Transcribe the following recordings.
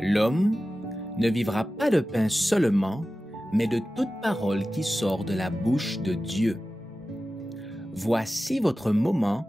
L'homme ne vivra pas de pain seulement, mais de toute parole qui sort de la bouche de Dieu. Voici votre moment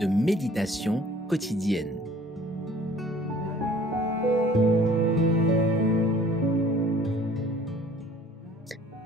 de méditation quotidienne.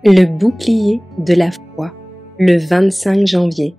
Le bouclier de la foi, le 25 janvier.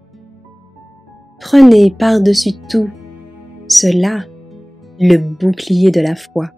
Prenez par-dessus tout cela le bouclier de la foi,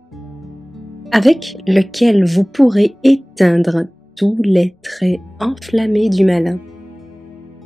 avec lequel vous pourrez éteindre tous les traits enflammés du malin.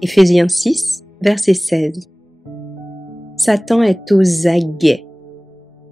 Éphésiens 6, verset 16. Satan est aux aguets,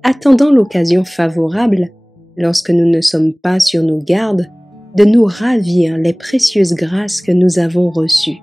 attendant l'occasion favorable, lorsque nous ne sommes pas sur nos gardes, de nous ravir les précieuses grâces que nous avons reçues.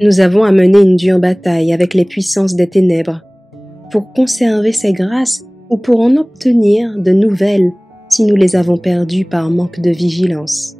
Nous avons à mener une dure bataille avec les puissances des ténèbres pour conserver ces grâces ou pour en obtenir de nouvelles si nous les avons perdues par manque de vigilance.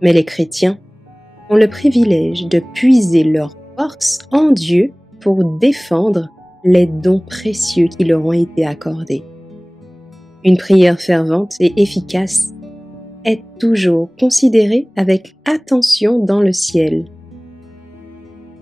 Mais les chrétiens ont le privilège de puiser leur force en Dieu pour défendre les dons précieux qui leur ont été accordés. Une prière fervente et efficace est toujours considérée avec attention dans le ciel.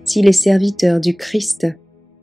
Si les serviteurs du Christ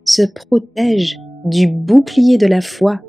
se protègent du bouclier de la foi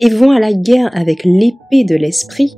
et vont à la guerre avec l'épée de l'esprit,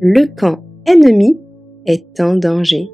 le camp ennemi est en danger.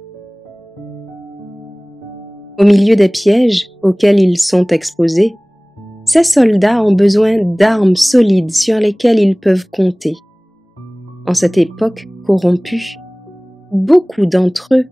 Au milieu des pièges auxquels ils sont exposés, ces soldats ont besoin d'armes solides sur lesquelles ils peuvent compter. En cette époque corrompue, beaucoup d'entre eux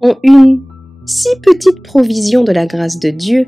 ont une si petite provision de la grâce de Dieu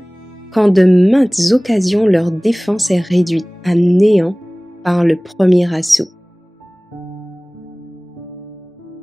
de maintes occasions leur défense est réduite à néant par le premier assaut.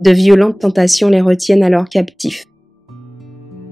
De violentes tentations les retiennent alors captifs.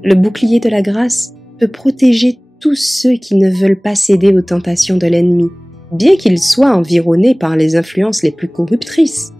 Le bouclier de la grâce peut protéger tous ceux qui ne veulent pas céder aux tentations de l'ennemi, bien qu'ils soient environnés par les influences les plus corruptrices.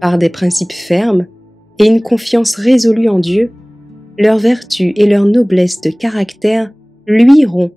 Par des principes fermes et une confiance résolue en Dieu, leur vertu et leur noblesse de caractère luiront.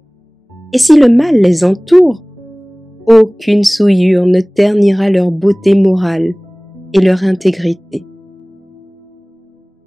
Et si le mal les entoure, aucune souillure ne ternira leur beauté morale et leur intégrité.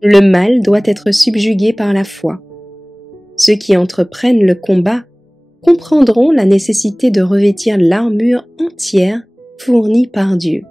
Le mal doit être subjugué par la foi ceux qui entreprennent le combat comprendront la nécessité de revêtir l'armure entière fournie par Dieu.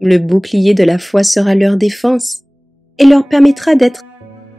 Le bouclier de la foi sera leur défense et leur permettra d'être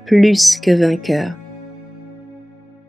plus que vainqueurs.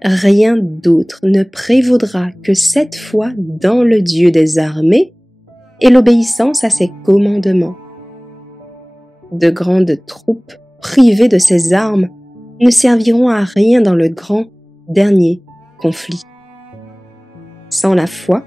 Rien d'autre ne prévaudra que cette foi dans le Dieu des armées et l'obéissance à ses commandements. De grandes troupes privées de ces armes ne serviront à rien dans le grand dernier conflit. Sans la foi,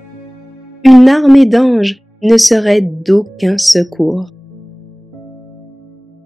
une armée d'anges ne serait d'aucun secours.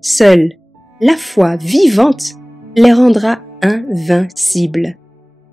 Seule la foi vivante les rendra invincibles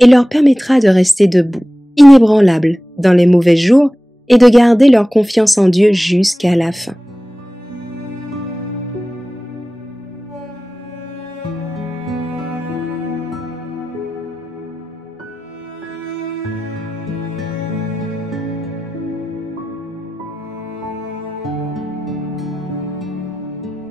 et leur permettra de rester debout, inébranlables dans les mauvais jours et de garder leur confiance en Dieu jusqu'à la fin.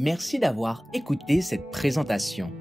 Merci d'avoir écouté cette présentation.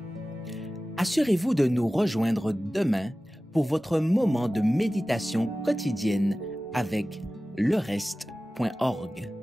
Assurez-vous de nous rejoindre demain pour votre moment de méditation quotidienne avec le reste.org.